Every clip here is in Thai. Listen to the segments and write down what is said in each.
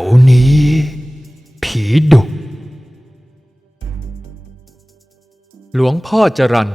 วนี้ ผีดุ หลวงพ่อจรัน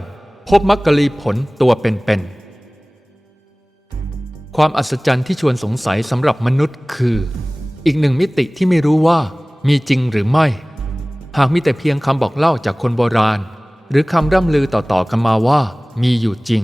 พบมักกะลีผลตัวเป็นๆ ความอัศจรรย์ที่ชวนสงสัยสำหรับมนุษย์คือ อีกหนึ่งมิติที่ไม่รู้ว่ามีจริงหรือไม่ หากมีแต่เพียงคำบอกเล่าจากคนโบราณ หรือคำร่ำลือต่อๆกันมาว่ามีอยู่จริง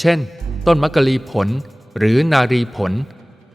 เช่น ต้นมักกะลีผลหรือนารีผล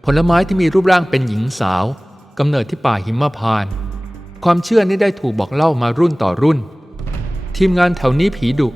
ผลไม้ที่มีรูปร่างเป็นหญิงสาว กำเนิดที่ป่าหิมพานต์ความเชื่อนี้ได้ถูกบอกเล่ามารุ่นต่อรุ่น ทีมงานแถวนี้ผีดุ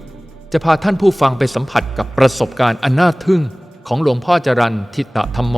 จะพาท่านผู้ฟังไปสัมผัสกับประสบการณ์อันน่าทึ่งของหลวงพ่อจรันทิตะธรรมโม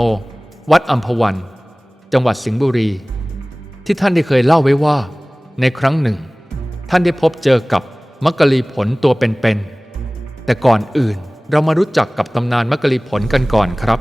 วัดอัมพวัน จังหวัดสิงห์บุรี ที่ท่านได้เคยเล่าไว้ว่า ในครั้งหนึ่ง ท่านได้พบเจอกับมักกะลีผลตัวเป็นๆแต่ก่อนอื่นเรามารู้จักกับตำนานมักกะลีผลกันก่อนครับ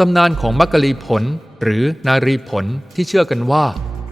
ตำนานของมักกะลีผลหรือนารีผลที่เชื่อกันว่า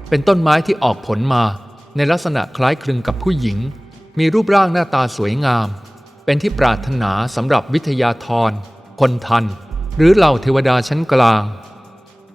เป็นต้นไม้ที่ออกผลมา ในลักษณะคล้ายคลึงกับผู้หญิง มีรูปร่างหน้าตาสวยงาม เป็นที่ปรารถนาสำหรับวิทยาธร คนทัน หรือเหล่าเทวดาชั้นกลาง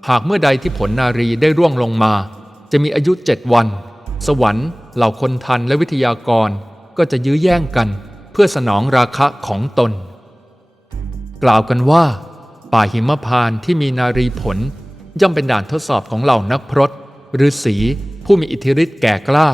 หากเมื่อใดที่ผลนารีได้ร่วงลงมา จะมีอายุเจ็ดวัน สวรรค์ เหล่าคนทันและวิทยากรก็จะยื้อแย่งกัน เพื่อสนองราคะของตน กล่าวกันว่า ป่าหิมพานที่มีนารีผล ย่อมเป็นด่านทดสอบของเหล่านักพรตฤาษีผู้มีอิทธิฤทธิ์แก่กล้า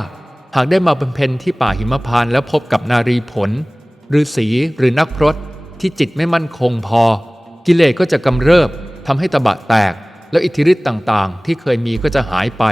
หากได้มาบำเพ็ญที่ป่าหิมพานแล้วพบกับนารีผลฤาษีหรือนักพรตที่จิตไม่มั่นคงพอ กิเลสก็จะกำเริบทำให้ตบะแตก แล้วอิทธิฤทธิ์ต่างๆ ที่เคยมีก็จะหายไป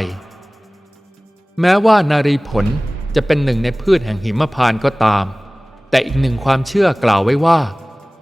แม้ว่านารีผลจะเป็นหนึ่งในพืชแห่งหิมพานก็ตาม แต่อีกหนึ่งความเชื่อกล่าวไว้ว่า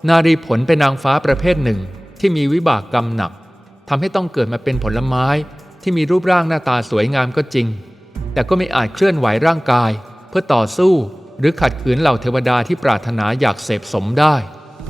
นารีผลเป็นนางฟ้าประเภทหนึ่ง ที่มีวิบากกรรมหนักทำให้ต้องเกิดมาเป็นผลไม้ที่มีรูปร่างหน้าตาสวยงามก็จริง แต่ก็ไม่อาจเคลื่อนไหวร่างกาย เพื่อต่อสู้ หรือขัดขืนเหล่าเทวดาที่ปรารถนาอยากเสพสมได้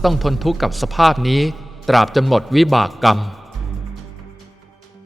ต้องทนทุกข์กับสภาพนี้ ตราบจนหมดวิบากกรรม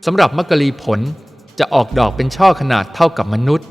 สำหรับมักกะลีผลจะออกดอกเป็นช่อขนาดเท่ากับมนุษย์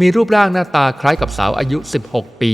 มีรูปร่างหน้าตาคล้ายกับสาวอายุ 16 ปี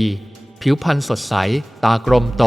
ผิวพรรณสดใส ตากลมโต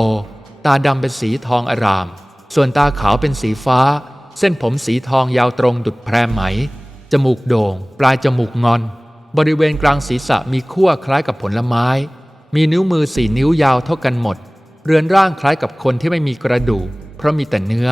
ตาดำเป็นสีทองอาราม ส่วนตาขาวเป็นสีฟ้า เส้นผมสีทองยาวตรงดุดแพรไหม จมูกโด่ง ปลายจมูกงอน บริเวณกลางศีรษะมีขั้วคล้ายกับผลไม้ มีนิ้วมือสี่นิ้วยาวเท่ากันหมด เรือนร่างคล้ายกับคนที่ไม่มีกระดูก เพราะมีแต่เนื้อ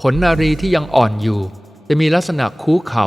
ผลนารีที่ยังอ่อนอยู่ จะมีลักษณะคูเข่า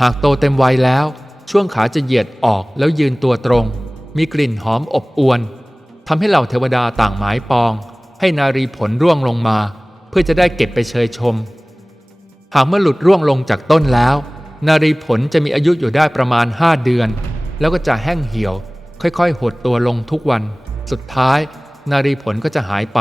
หากโตเต็มวัยแล้ว ช่วงขาจะเหยียดออกแล้วยืนตัวตรง มีกลิ่นหอมอบอวนทำให้เหล่าเทวดาต่างหมายปอง ให้นารีผลร่วงลงมา เพื่อจะได้เก็บไปเชยชม หากเมื่อหลุดร่วงลงจากต้นแล้ว นารีผลจะมีอายุอยู่ได้ประมาณ 5 เดือน แล้วก็จะแห้งเหี่ยว ค่อยๆ หดตัวลงทุกวัน สุดท้าย นารีผลก็จะหายไป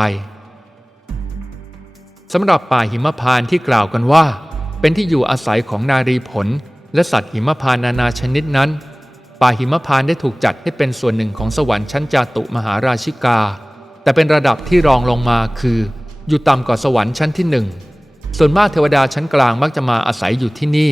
สำหรับป่าหิมพานที่กล่าวกันว่า เป็นที่อยู่อาศัยของนารีผล และสัตว์หิมพานนานาชนิดนั้น ป่าหิมพานได้ถูกจัดให้เป็นส่วนหนึ่งของสวรรค์ชั้นจาตุมหาราชิกา แต่เป็นระดับที่รองลงมาคือ อยู่ต่ำกว่าสวรรค์ชั้นที่หนึ่งส่วนมากเทวดาชั้นกลางมักจะมาอาศัยอยู่ที่นี่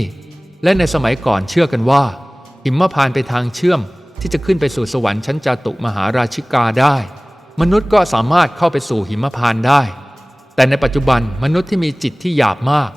และในสมัยก่อนเชื่อกันว่า หิมพานต์เป็นทางเชื่อมที่จะขึ้นไปสู่สวรรค์ชั้นจาตุมหาราชิกาได้ มนุษย์ก็สามารถเข้าไปสู่หิมพานได้ แต่ในปัจจุบันมนุษย์ที่มีจิตที่หยาบมาก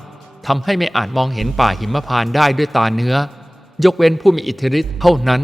ทำให้ไม่อาจมองเห็นป่าหิมพานได้ด้วยตาเนื้อ ยกเว้นผู้มีอิทธิฤทธิ์เท่านั้น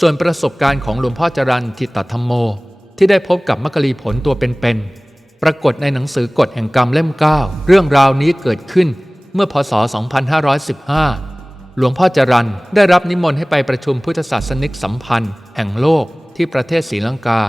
ส่วนประสบการณ์ของหลวงพ่อจรันทิตธรรมโม ที่ได้พบกับมักกะลีผลตัวเป็นๆปรากฏในหนังสือกฎแห่งกรรมเล่ม 9 เรื่องราวนี้เกิดขึ้นเมื่อพศ 2515 หลวงพ่อจรันได้รับนิมนต์ให้ไปประชุมพุทธศาสนิกสัมพันธ์ แห่งโลกที่ประเทศศรีลังกา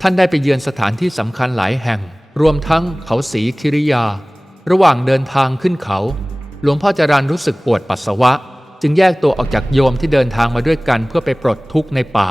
ท่านได้ไปเยือนสถานที่สำคัญหลายแห่ง รวมทั้งเขาศรีคิริยา ระหว่างเดินทางขึ้นเขา หลวงพ่อจรันรู้สึกปวดปัสสาวะ จึงแยกตัวออกจากโยมที่เดินทางมาด้วยกันเพื่อไปปลดทุกข์ในป่า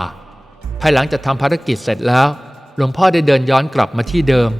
ภายหลังจากทำภารกิจเสร็จแล้ว หลวงพ่อได้เดินย้อนกลับมาที่เดิม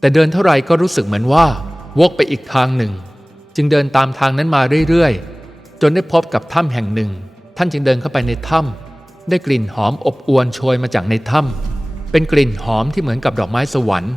แต่เดินเท่าไหร่ก็รู้สึกเหมือนว่า วกไปอีกทางหนึ่ง จึงเดินตามทางนั้นมาเรื่อยๆ จนได้พบกับถ้ำแห่งหนึ่ง ท่านจึงเดินเข้าไปในถ้ำได้กลิ่นหอมอบอวนโชยมาจากในถ้ำเป็นกลิ่นหอมที่เหมือนกับดอกไม้สวรรค์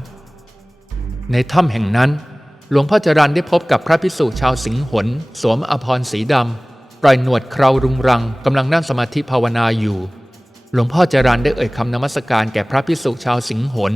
ในถ้ำแห่งนั้น หลวงพ่อจรันได้พบกับพระภิกษุชาวสิงหนสวมอภรสีดำปล่อยหนวดเครารุงรังกำลังนั่งสมาธิภาวนาอยู่ หลวงพ่อจรันได้เอ่ยคำนมัสการแก่พระภิกษุชาวสิงหน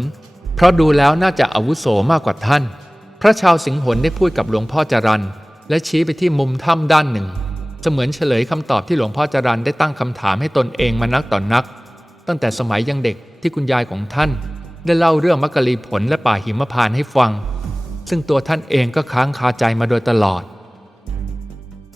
เพราะดูแล้วน่าจะอาวุโสมากกว่าท่าน พระชาวสิงหนได้พูดกับหลวงพ่อจรันและชี้ไปที่มุมถ้ำด้านหนึ่ง เสมือนเฉลยคำตอบที่หลวงพ่อจรันได้ตั้งคำถามให้ตนเองมานักต่อนนัก ตั้งแต่สมัยยังเด็กที่คุณยายของท่าน ได้เล่าเรื่องมักกะลีผลและป่าหิมพานให้ฟัง ซึ่งตัวท่านเองก็ค้างคาใจมาโดยตลอด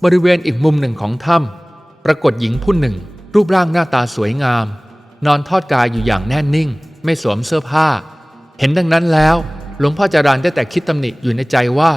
บริเวณอีกมุมหนึ่งของถ้ำปรากฏหญิงผู้หนึ่ง รูปร่างหน้าตาสวยงาม นอนทอดกายอยู่อย่างแน่นิ่ง ไม่สวมเสื้อผ้า เห็นดังนั้นแล้ว หลวงพ่อจรันได้แต่คิดตำหนิอยู่ในใจว่า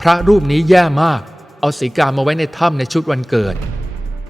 พระรูปนี้แย่มาก เอาสีกามาไว้ในถ้ำในชุดวันเกิด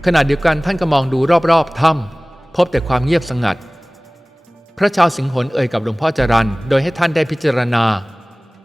ขณะเดียวกันท่านก็มองดูรอบๆถ้ำพบแต่ความเงียบสงัดพระชาวสิงหนเอ่ยกับหลวงพ่อจรันโดยให้ท่านได้พิจารณา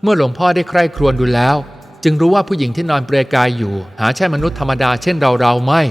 เมื่อหลวงพ่อได้ใคร่ครวญดูแล้ว จึงรู้ว่าผู้หญิงที่นอนเปลือยกายอยู่ หาใช่มนุษย์ธรรมดาเช่นเราเราไม่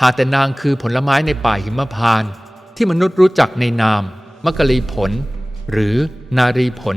หาแต่นางคือผลไม้ในป่าหิมพานต์ที่มนุษย์รู้จักในนามมักกะลีผล หรือนารีผล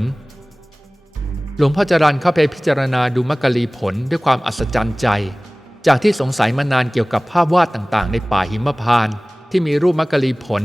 หลวงพ่อจรันเข้าไปพิจารณาดูมักกะลีผลด้วยความอัศจรรย์ใจ จากที่สงสัยมานานเกี่ยวกับภาพวาดต่างๆ ในป่าหิมพานต์ที่มีรูปมักกะลีผล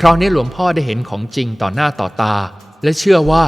คราวนี้หลวงพ่อได้เห็นของจริงต่อหน้าต่อตา และเชื่อว่า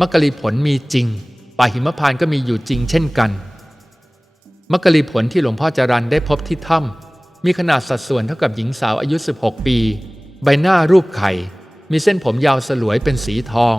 มักกะลีผลมีจริง ป่าหิมพานต์ก็มีอยู่จริงเช่นกันมักกะลีผลที่หลวงพ่อจรันได้พบที่ถ้ำมีขนาดสัดส่วนเท่ากับหญิงสาวอายุ 16 ปี ใบหน้ารูปไข่ มีเส้นผมยาวสลวยเป็นสีทอง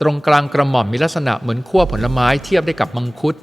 ตรงกลางกระหม่อมมีลักษณะเหมือนขั้วผลไม้เทียบได้กับมังคุด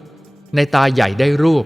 ในตาใหญ่ได้รูป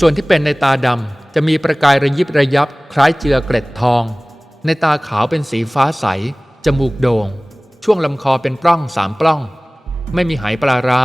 ส่วนที่เป็นในตาดำจะมีประกายระยิบระยับ คล้ายเจือเกล็ดทอง ในตาขาวเป็นสีฟ้าใส จมูกโดง่ง ช่วงลำคอเป็นปล้องสามปล้อง ไม่มีหายปลาร้า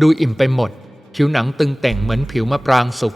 ดูอิ่มไปหมด ผิวหนังตึงแต่งเหมือนผิวมะปรางสุก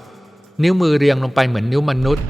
นิ้วมือเรียงลงไปเหมือนนิ้วมนุษย์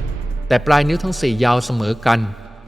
แต่ปลายนิ้วทั้งสี่ยาวเสมอกัน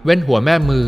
เว้นหัวแม่มือ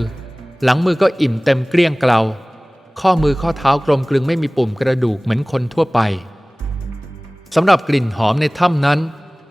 หลังมือก็อิ่มเต็มเกลี้ยงเกลาข้อมือข้อเท้ากลมกลึงไม่มีปุ่มกระดูกเหมือนคนทั่วไปสำหรับกลิ่นหอมในถ้ำนั้น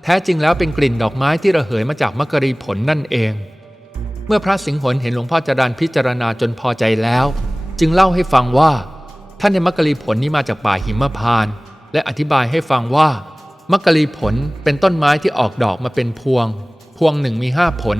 แท้จริงแล้วเป็นกลิ่นดอกไม้ที่ระเหยมาจากมักรีผลนั่นเอง เมื่อพระสิงห์หนเห็นหลวงพ่อจรันพิจารณาจนพอใจแล้ว จึงเล่าให้ฟังว่า ท่านในมักกะลีผลนี้มาจากป่าหิมพาน และอธิบายให้ฟังว่ามักกะลีผลเป็นต้นไม้ที่ออกดอกมาเป็นพวง พวงหนึ่งมีห้าผล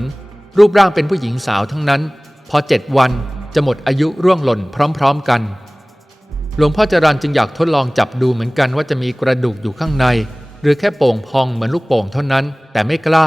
รูปร่างเป็นผู้หญิงสาวทั้งนั้น พอเจ็ดวันจะหมดอายุร่วงหล่นพร้อมๆกัน หลวงพ่อจรันจึงอยากทดลองจับดูเหมือนกันว่าจะมีกระดูกอยู่ข้างใน หรือแค่โป่งพองเหมือนลูกโป่งเท่านั้น แต่ไม่กล้า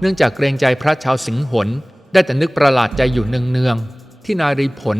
เนื่องจากเกรงใจพระชาวสิงหนได้แต่นึกประหลาดใจอยู่เนืองๆที่นารีผล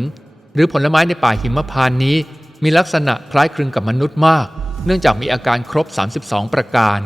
หรือผลไม้ในป่าหิมพานนี้ มีลักษณะคล้ายคลึงกับมนุษย์มาก เนื่องจากมีอาการครบ 32 ประการ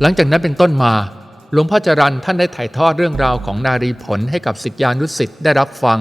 หลังจากนั้นเป็นต้นมาหลวงพ่อจรันท่านได้ถ่ายทอดเรื่องราวของนารีผลให้กับสิทธิานุสิทธิ์ได้รับฟัง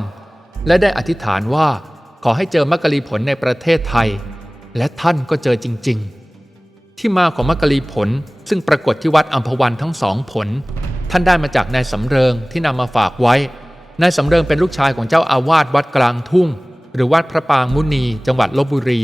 และได้อธิษฐานว่าขอให้เจอมักกะลีผลในประเทศไทย และท่านก็เจอจริง ๆ ที่มาของมักกะลีผลซึ่งปรากฏที่วัดอัมพวันทั้งสองผล ท่านได้มาจากนายสำเริงที่นำมาฝากไว้นายสำเริงเป็นลูกชายของเจ้าอาวาสวัดกลางทุ่ง หรือวัดพระปางมุนีจังหวัดลบบุรี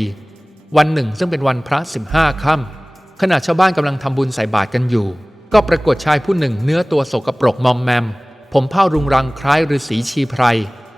วันหนึ่งซึ่งเป็นวันพระสิบห้าค่ำขณะชาวบ้านกำลังทำบุญใส่บาตรกันอยู่ ก็ปรากฏชายผู้หนึ่งเนื้อตัวโสกปรกมอมแมม ผมเผ้ารุงรังคล้ายฤาษีชีไพร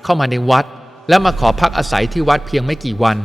เข้ามาในวัด และมาขอพักอาศัยที่วัดเพียงไม่กี่วัน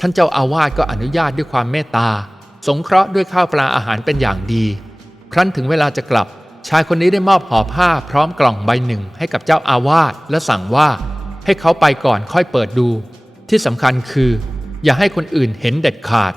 ท่านเจ้าอาวาสก็อนุญาตด้วยความเมตตา สงเคราะห์ด้วยข้าวปลาอาหารเป็นอย่างดี ครั้นถึงเวลาจะกลับ ชายคนนี้ได้มอบห่อผ้าพร้อมกล่องใบหนึ่งให้กับเจ้าอาวาสและสั่งว่า ให้เขาไปก่อนค่อยเปิดดู ที่สำคัญคือ อย่าให้คนอื่นเห็นเด็ดขาด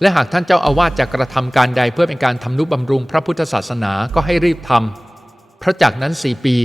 และหากท่านเจ้าอาวาสจะกระทำการใดเพื่อเป็นการทำนุบำรุงพระพุทธศาสนาก็ให้รีบทำเพราะจากนั้นสี่ปี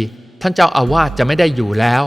ท่านเจ้าอาวาสจะไม่ได้อยู่แล้ว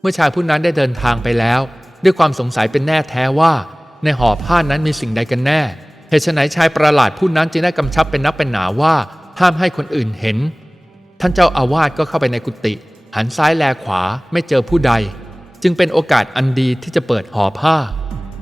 เมื่อชายผู้นั้นได้เดินทางไปแล้ว ด้วยความสงสัยเป็นแน่แท้ว่า ในห่อผ้านั้นมีสิ่งใดกันแน่เหตุไฉนชายประหลาดผู้นั้นจึงได้กำชับเป็นนักเป็นหนาว่าห้ามให้คนอื่นเห็น ท่านเจ้าอาวาสก็เข้าไปในกุฏิ หันซ้ายแลขวาไม่เจอผู้ใด จึงเป็นโอกาสอันดีที่จะเปิดห่อผ้า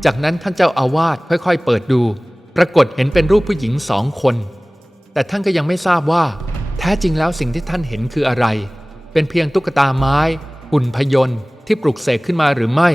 จากนั้นท่านเจ้าอาวาสค่อยๆ เปิดดู ปรากฏเห็นเป็นรูปผู้หญิงสองคน แต่ท่านก็ยังไม่ทราบว่า แท้จริงแล้วสิ่งที่ท่านเห็นคืออะไร เป็นเพียงตุ๊กตาไม้ หุ่นพยนต์ที่ปลุกเสกขึ้นมาหรือไม่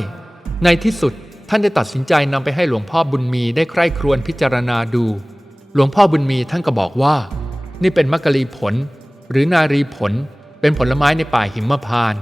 ในที่สุดท่านได้ตัดสินใจนำไปให้หลวงพ่อบุญมีได้ใคร่ครวญพิจารณาดู หลวงพ่อบุญมีท่านก็บอกว่า นี่เป็นมักกะลีผล หรือนารีผล เป็นผลไม้ในป่าหิมพานต์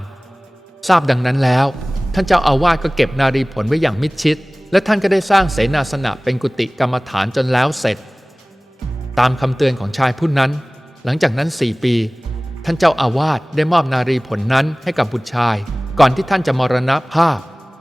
ทราบดังนั้นแล้ว ท่านเจ้าอาวาสก็เก็บนารีผลไว้อย่างมิดชิด และท่านก็ได้สร้างเสนาสนะเป็นกุฏิกรรมฐานจนแล้วเสร็จ ตามคำเตือนของชายผู้นั้น หลังจากนั้นสี่ปี ท่านเจ้าอาวาสได้มอบนารีผลนั้นให้กับบุตรชาย ก่อนที่ท่านจะมรณภาพ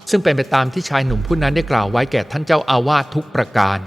ซึ่งเป็นไปตามที่ชายหนุ่มผู้นั้นได้กล่าวไว้แก่ท่านเจ้าอาวาสทุกประการ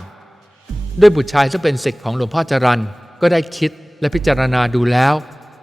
ด้วยบุตรชายซึ่งเป็นศิษย์ของหลวงพ่อจรันก็ได้คิดและพิจารณาดูแล้ว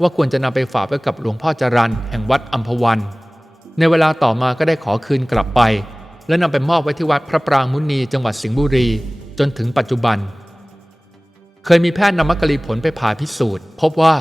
ว่าควรจะนำไปฝากไว้กับหลวงพ่อจรันแห่งวัดอัมพวัน ในเวลาต่อมาก็ได้ขอคืนกลับไป และนำไปมอบไว้ที่วัดพระปรางมุนีจังหวัดสิงห์บุรี จนถึงปัจจุบัน เคยมีแพทย์นำมักกะลีผลไปผ่าพิสูจน์ พบว่า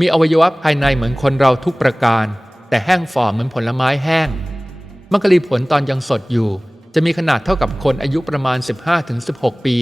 มีอวัยวะภายในเหมือนคนเราทุกประการ แต่แห้งฝ่อเหมือนผลไม้แห้ง มักกะลีผลตอนยังสดอยู่ จะมีขนาดเท่ากับคนอายุประมาณ 15-16 ปี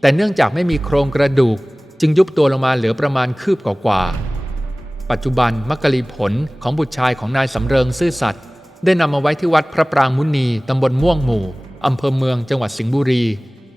แต่เนื่องจากไม่มีโครงกระดูก จึงยุบตัวลงมาเหลือประมาณคืบกว่าๆ ปัจจุบันมักกะลีผลของบุตรชายของนายสำเริงซื่อสัตย์ได้นำมาไว้ที่วัดพระปรางมุนีตำบลม่วงหมู่อำเภอเมืองจังหวัดสิงห์บุรี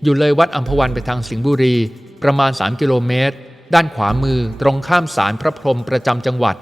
อยู่เลยวัดอัมพวันไปทางสิงห์บุรี ประมาณ 3 กิโลเมตร ด้านขวามือตรงข้ามศาลพระพรหมประจำจังหวัด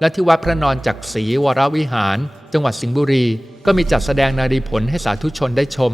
และที่วัดพระนอนจักรีวรวิหาร จังหวัดสิงห์บุรี ก็มีจัดแสดงนารีผลให้สาธุชนได้ชม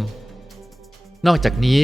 นอกจากนี้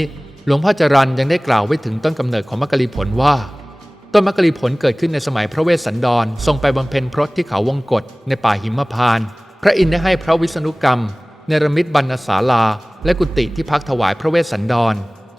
หลวงพ่อจรันยังได้กล่าวไว้ถึงต้นกำเนิดของมักกะลีผลว่า ต้นมักกะลีผลเกิดขึ้นในสมัยพระเวสสันดร ทรงไปบำเพ็ญพรตที่เขาวงกฏในป่าหิมพานต์พระอินทร์ได้ให้พระวิษณุกรรม เนรมิตบรรณศาลา และกุฏิที่พักถวายพระเวสสันดร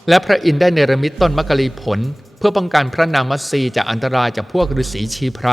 และพระอินทร์ได้เนรมิตต้นมักกะลีผล เพื่อป้องกันพระนางมัตสีจากอันตรายจากพวกฤาษีชีไพร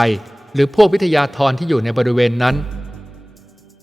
หรือพวกวิทยาธรที่อยู่ในบริเวณนั้น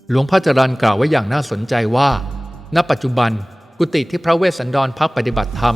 หลวงพ่อจรันกล่าวไว้อย่างน่าสนใจว่า ณ ปัจจุบัน กุฏิที่พระเวสสันดรพักปฏิบัติธรรม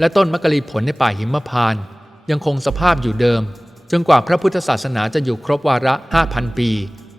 และต้นมักกะลีผลในป่าหิมพานต์ ยังคงสภาพอยู่เดิม จนกว่าพระพุทธศาสนาจะอยู่ครบวาระ 5,000 ปี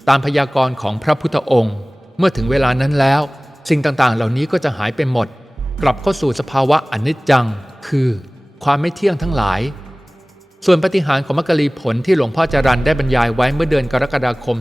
ตามพยากรณ์ของพระพุทธองค์ เมื่อถึงเวลานั้นแล้ว สิ่งต่างๆ เหล่านี้ก็จะหายไปหมด กลับเข้าสู่สภาวะอนิจจัง คือ ความไม่เที่ยงทั้งหลาย ส่วนปฏิหารของมักกะลีผลที่หลวงพ่อจรันได้บรรยายไว้เมื่อเดือนกรกฎาคม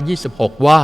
2526 ว่า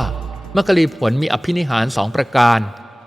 มักกะลีผลมีอภินิหารสองประการ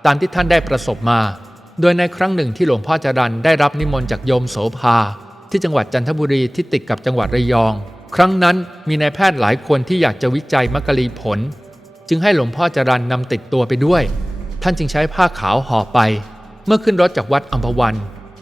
ตามที่ท่านได้ประสบมา โดยในครั้งหนึ่งที่หลวงพ่อจรันได้รับนิมนต์จากโยมโสภา ที่จังหวัดจันทบุรีที่ติดกับจังหวัดระยอง ครั้งนั้นมีนายแพทย์หลายคนที่อยากจะวิจัยมักะลีผล จึงให้หลวงพ่อจรันนำติดตัวไปด้วย ท่านจึงใช้ผ้าขาวห่อไป เมื่อขึ้นรถจากวัดอัมพวัน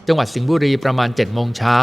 จังหวัดสิงห์บุรีประมาณ7โมงเช้า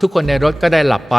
ทุกคนในรถก็ได้หลับไป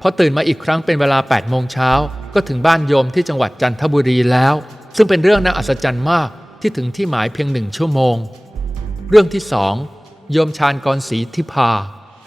พอตื่นมาอีกครั้งเป็นเวลา8โมงเช้าก็ถึงบ้านโยมที่จังหวัดจันทบุรีแล้ว ซึ่งเป็นเรื่องน่าอัศจรรย์มากที่ถึงที่หมายเพียงหนึ่งชั่วโมง เรื่องที่สองโยมชาญกรศรีทิพา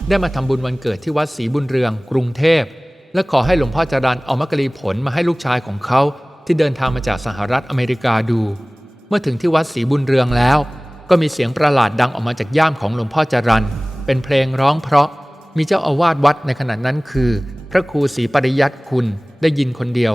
ได้มาทำบุญวันเกิดที่วัดศรีบุญเรือง กรุงเทพ และขอให้หลวงพ่อจรันเอามักกะลีผลมาให้ลูกชายของเขา ที่เดินทางมาจากสหรัฐอเมริกาดู เมื่อถึงที่วัดศรีบุญเรืองแล้ว ก็มีเสียงประหลาดดังออกมาจากย่ามของหลวงพ่อจรันเป็นเพลงร้องเพราะมีเจ้าอาวาสวัดในขณะนั้นคือ พระครูศรีปริยัติคุณได้ยินคนเดียว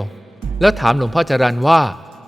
แล้วถามหลวงพ่อจรันว่า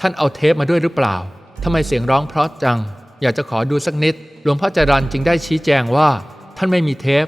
ท่านเอาเทปมาด้วยหรือเปล่าทำไมเสียงร้องเพราะจัง อยากจะขอดูสักนิด หลวงพ่อจรันจึงได้ชี้แจงว่า ท่านไม่มีเทป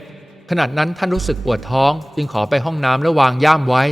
ขณะนั้นท่านรู้สึกปวดท้อง จึงขอไปห้องน้ำแล้ววางย่ามไว้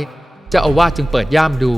เจ้าอาวาสจึงเปิดย่ามดู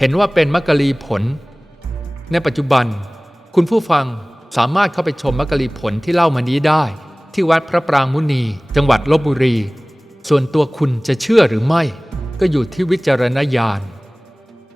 เห็นว่าเป็นมักกะลีผล ในปัจจุบัน คุณผู้ฟังสามารถเข้าไปชมมักกะลีผลที่เล่ามานี้ได้ ที่วัดพระปรางมุนี จังหวัดลบบุรี ส่วนตัวคุณจะเชื่อหรือไม่ ก็อยู่ที่วิจารณญาณ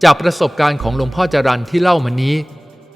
จากประสบการณ์ของหลวงพ่อจรันที่เล่ามานี้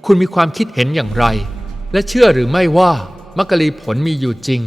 คุณมีความคิดเห็นอย่างไร และเชื่อหรือไม่ว่ามักกะลีผลมีอยู่จริง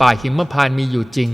ป่าหิมพานต์มีอยู่จริง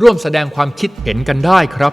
ร่วมแสดงความคิดเห็นกันได้ครับ